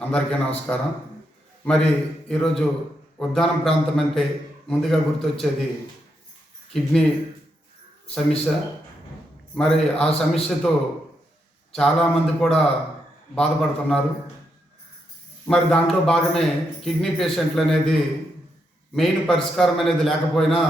అందరికీ నమస్కారం. మరి ఈరోజు ఉద్దానం ప్రాంతం అంటే ముందుగా గుర్తొచ్చేది కిడ్నీ సమస్య. మరి ఆ సమస్యతో చాలామంది కూడా బాధపడుతున్నారు. మరి దాంట్లో భాగమే కిడ్నీ పేషెంట్లు అనేది మెయిన్ పరిష్కారం అనేది లేకపోయినా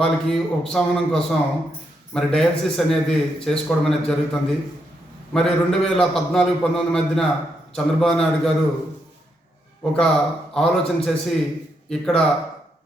వాళ్ళకి ఉపశమనం కోసం మరి డయాలసిస్ అనేది చేసుకోవడం అనేది జరుగుతుంది. మరి రెండు వేల పద్నాలుగు పంతొమ్మిది మధ్యన చంద్రబాబు నాయుడు గారు ఒక ఆలోచన చేసి ఇక్కడ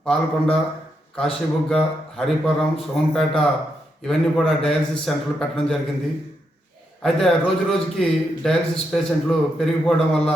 పాల్కొండ కాశీబుగ్గ హరిపురం సోంపేట ఇవన్నీ కూడా డయాలసిస్ సెంటర్లు పెట్టడం జరిగింది. అయితే రోజు రోజుకి డయాలసిస్ పేషెంట్లు పెరిగిపోవడం వల్ల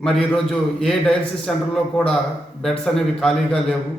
మరి ఈరోజు ఏ డయాలసిస్ సెంటర్లో కూడా బెడ్స్ అనేవి ఖాళీగా లేవు.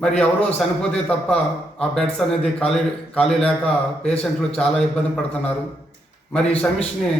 మరి ఎవరో చనిపోతే తప్ప ఆ బెడ్స్ అనేది ఖాళీ ఖాళీ లేక పేషెంట్లు చాలా ఇబ్బంది పడుతున్నారు. మరి ఈ సమిష్ని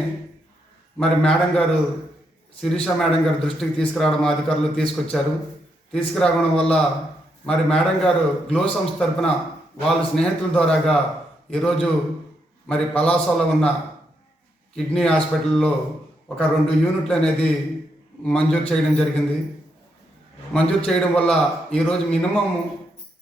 మరి మేడం గారు శిరీష మేడం గారు దృష్టికి తీసుకురావడం అధికారులు తీసుకొచ్చారు. తీసుకురావడం వల్ల మరి మేడం గారు గ్లో సంస్థ తరపున వాళ్ళ స్నేహితుల ద్వారాగా ఈరోజు మరి పలాసలో ఉన్న కిడ్నీ హాస్పిటల్లో ఒక రెండు యూనిట్లు అనేది మంజూరు చేయడం జరిగింది. మంజూరు చేయడం వల్ల ఈరోజు మినిమం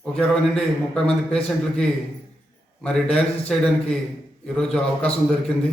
ఒక ఇరవై నుండి ముప్పై మంది పేషెంట్లకి మరి డయాలసిస్ చేయడానికి ఈరోజు అవకాశం దొరికింది.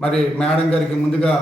మరి మేడం గారికి ముందుగా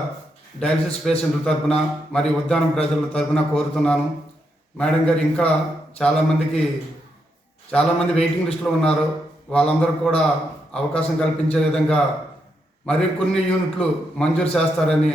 డయాలసిస్ పేషెంట్ల తరపున మరి ఉద్యానం ప్రజల తరపున కోరుతున్నాను. మేడం గారు ఇంకా చాలామందికి చాలామంది వెయిటింగ్ లిస్టులో ఉన్నారు. వాళ్ళందరూ కూడా అవకాశం కల్పించే విధంగా మరి కొన్ని యూనిట్లు మంజూరు చేస్తారని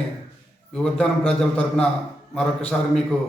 ఈ ఉద్యానం ప్రజల తరపున మరొకసారి మీకు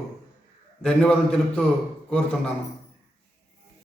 ధన్యవాదాలు తెలుపుతూ కోరుతున్నాను.